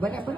બરાબર.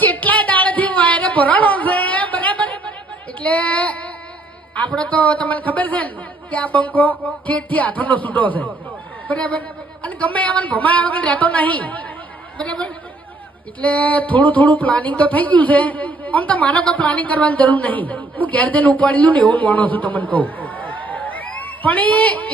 કેટલા દાડથી વાયરે ભરાણો છે? બરાબર. એટલે આપણે તો તમને ખબર છે ને કે આ બંકો ઠેઠથી હાથોનો છૂટો છે. બરાબર. અને ગમે એમાં ભમાયા વગર રહેતો નહીં. બરાબર. એટલે થોડું થોડું પ્લાનિંગ તો થઈ ગયું છે. આમ તો મારે કોઈ પ્લાનિંગ કરવાની જરૂર નહીં. હું ઘેર જઈને ઉપાડી લઉં ને એવો માણો છું તમને કહું. પણ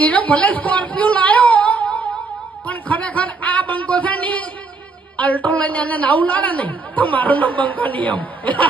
એનો ભલે સ્કોર્પિયો લાયો, પણ ખરેખર આ બંકો છે અલ્ટો લઈને એને નાવું લાવે ને તો મારો નામ બંકો નહીં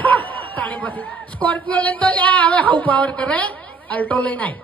તાણી પછી સ્કોર્પિયો લઈને તો લ્યા હવે હાઉ પાવર કરે. અલ્ટો લઈને આય.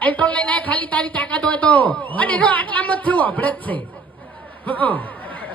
અલ્ટો લઈને આય ખાલી તારી તાકાત હોય તો. અને એનો આટલામાં જ છે આપણે જ છે.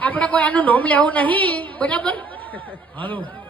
આપણે કોઈ આનું નામ લેવું નહીં. બરાબર?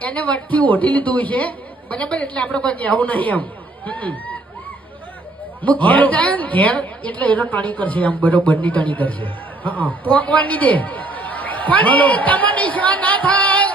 એને વટથી ઓઢી લીધું છે બરાબર? એટલે આપણે કોઈ કહેવું નહીં એમ. હું. ઘેર જાય ને ઘેર એટલે એનો ટણી કરશે આમ બરોબરની ટણી કરશે. હા. પોકવાની દે. પણ તમને વિશ્વાસ ના થાય.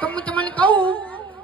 તો હું તમને કહું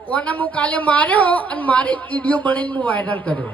કોને હું કાલે માર્યો અને મારે વીડિયો બનાવીને હું વાયરલ કર્યો.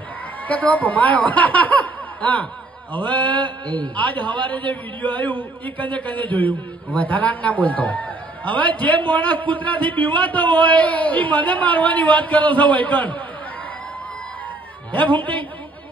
કે તો ભમાયો. હા. હવે આજ હવારે જે વીડિયો આવ્યું એ કને કને જોયું? વધારાનું ના બોલતો. હવે જે માણસ કૂતરાથી બીવાતો હોય એ. મને મારવાની વાત કરો છો વૈકણ. હે ભૂમટી?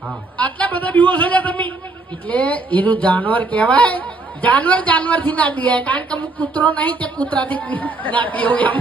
હા. આટલા બધા બીવો છો તમે? એટલે એનું જાનવર કહેવાય જાનવર જાનવરથી ના પીવાય કારણ કે હું કૂતરો નહીં તે કૂતરા થી ના પીવું એમ.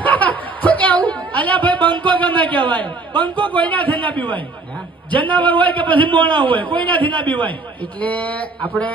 શું કેવું? અલ્યા ભાઈ બંકો કે ના કહેવાય. બંકો કોઈનાથી ના બીવાય હા? જનાવર હોય કે પછી મોણા હોય કોઈનાથી ના પીવાય એટલે આપણે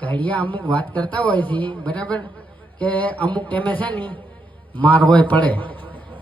ઘડિયા અમુક વાત કરતા હોય છે બરાબર? કે અમુક ટાઈમે છે ને માર હોય પડે.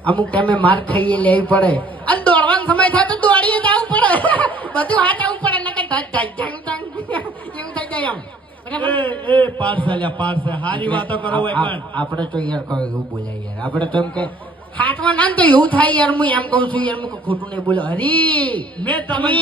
અમુક ટાઈમે માર ખાઈએ લેવી પડે. અને દોડવાનો સમય થાય તો દોડીએ જવું પડે. બધું હાથ આવવું પડે નકર ધક ધક ધક એવું થઈ જાય એમ. આપણે તો યાર કોઈ એવું બોલાય યાર. આપણે તો એમ કે હાથમાં નામ તો એવું થાય યાર. હું એમ કહું છું યાર ખોટું નહીં બોલો. હરી મેં તમે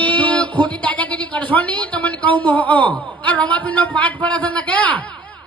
ખોટી દાદાગીરી કરશો નહીં તમને કહું આ રમાપી નો પાઠ પડે છે ને કે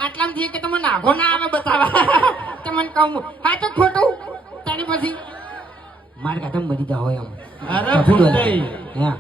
આટલામાં કે તમે નાગો ના આવે બતાવા. તમને કહું હું. તો ખોટું. તારી પછી? મારે કાઢે મરી જા હોય એમ. અરે કભી હે હા.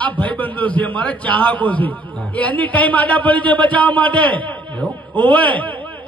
આ ભાઈબંધો છે મારા ચાહકો છે. એની ટાઈમ આડા પડી છે બચાવવા માટે. ઓવે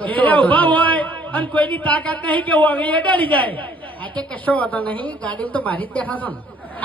કશો ઊભા હોય અને કોઈની તાકાત નહીં કે વાગે એ ડળી જાય. આ તે કશો હતો નહીં ગાડીમાં તો મારી જ બેઠા છો ને.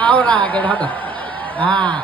આવરા આગળ હતો હા.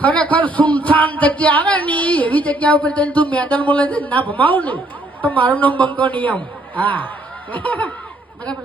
ખરેખર સુમસાન જગ્યા આવે ને એવી જગ્યા ઉપર જઈને તું મેદાન બોલે છે ના ભમાવું ને તો મારું નામ બંકો નહીં આમ હા. બરાબર.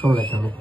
સોળે સોળું